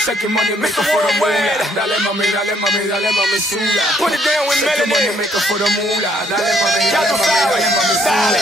Shake your money, make it for the moolah. Dale mami, dale mami, dale mami, suda. Put it down with Shake melody. Shake your money, make it for the moolah. Dale mami, dale mami, dale mami,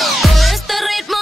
este ritmo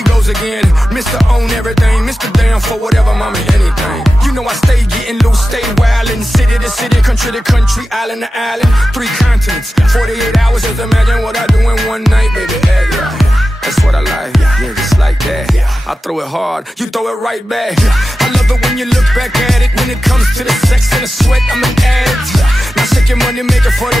goes again, Mr. Own Everything, Mr. Down for whatever, mommy, anything. You know I stay getting loose, stay wildin', city to city, country to country, island to island, three continents, 48 hours. Just imagine what I do in one night, baby. Yeah, yeah. That's what I like, yeah, just like that. I throw it hard, you throw it right back. I love it when you look back at it. When it comes to the sex and the sweat, I'm an addict. Now shake your money, make it for the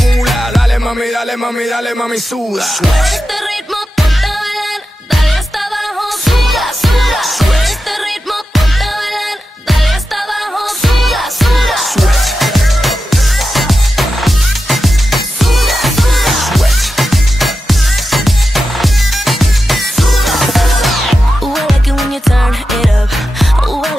moolah. Dale mami, dale mami, dale mami, suda.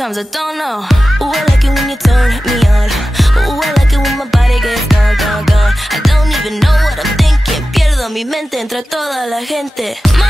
Sometimes I don't know. Ooh, I like it when you turn me on. Ooh, I like it when my body gets gone, gone, gone. I don't even know what I'm thinking. Pierdo mi mente entre toda la gente. Manos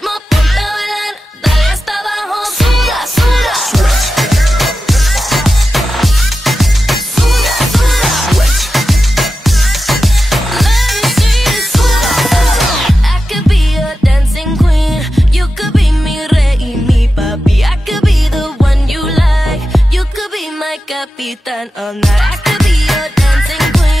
captain all night. I could be your dancing queen.